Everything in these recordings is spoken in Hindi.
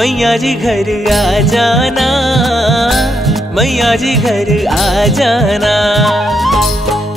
मैया जी घर आ जाना मैया जी घर आ जाना।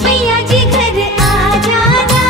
मैया जी घर आ जाना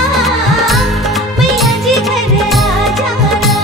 मैया जी घर आ जाना।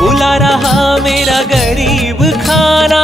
बुला रहा मेरा गरीब खाना।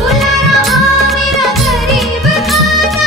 बुला रहा मेरा गरीब खाना।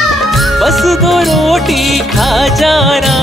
बस दो रोटी खा जाना।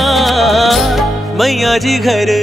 मैया जी घर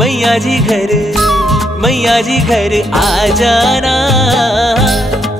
मैया जी घर मैया जी घर आ जाना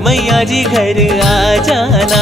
मैया जी घर आ जाना।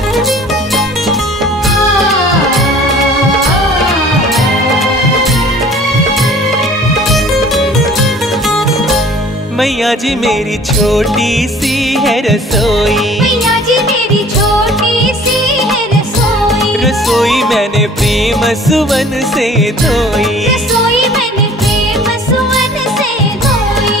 मैया जी मेरी छोटी सी है रसोई। मैया जी मेरी छोटी सी है रसोई। रसोई मैंने प्रेम सुवन से धोई। रसोई मैंने प्रेम सुवन से धोई।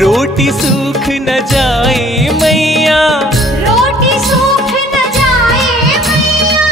रोटी सूख न जाए मैया। रोटी सूख न जाए मैया।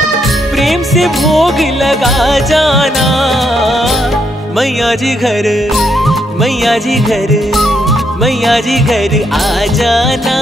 प्रेम से भोग लगा जाना। मैया जी घर मैया जी घर मैया जी घर आ जाना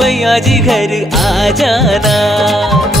मैया जी घर आ जाना।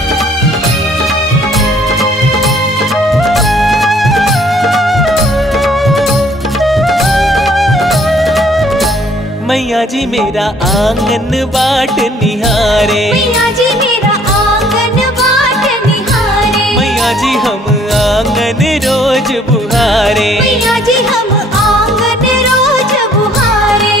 मैया जी मेरा आँगन बाट निहारे। मैया जी मेरा आँगन बाट निहारे। मैया जी हम आँगन रोज बुहारे। मैया जी हम आँगन रोज बुहारे।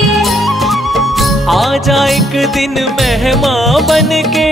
आ जा एक दिन मेहमा बन के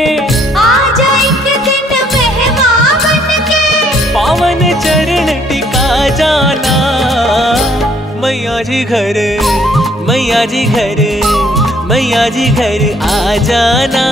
आज एक दिन मेहमान बन के पावन चरण टिका जाना। मैया जी घर मैया जी घर मैया जी घर आ जाना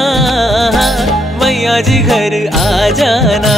मैया जी घर आ जाना।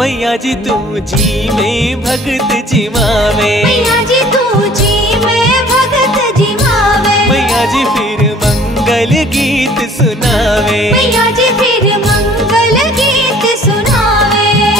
मैया जी तू जी में भगत जिमावे मैया जी तू जी में भगत जी मावे। मैया जी फिर मंगल गीत सुनावे। मैया जी फिर मंगल गीत सुनावे।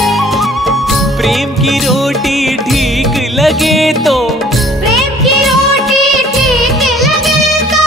प्रेम की रोटी ठीक लगे तो। प्रेम की रोटी ठीक लगे तो।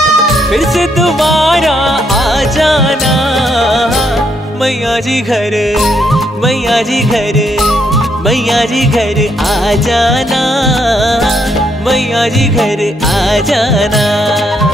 फिर से दोबारा आ जाना मैया जी घर, मैया जी घर, मैया जी घर आ जाना, मैया जी घर आ जाना।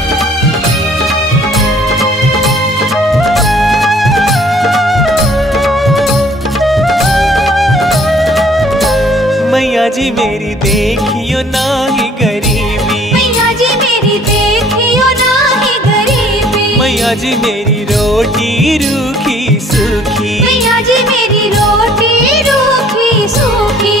जी मेरी देखियो ना ही गरीबी। मैया जी मेरी देखियो ना ही गरीबी। मैया जी मेरी रोटी रूखी सूखी। मैया जी मेरी रोटी रूखी सूखी।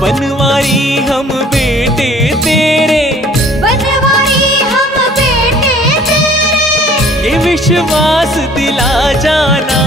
बनवारी हम बेटे तेरे। बनवाई हम बेटे तेरे। ये विश्वास दिला जाना।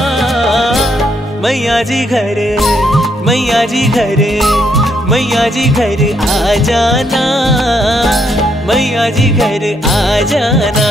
मैया जी घर मैया जी घर मैया जी घर आ जाना मैया जी घर आ जाना।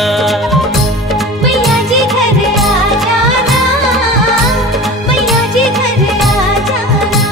मैया जी घर आ जाना मैया जी घर आ जाना।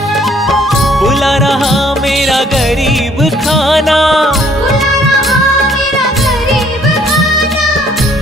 बुला रहा मेरा गरीब खाना। बुला रहा मेरा गरीब खाना।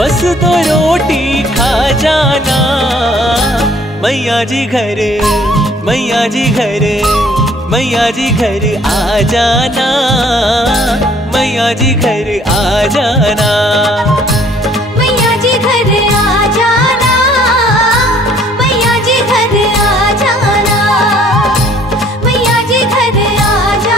बस तो रोटी खा जाना। मैया जी घर मैया जी घर मैया जी घर आ जाना।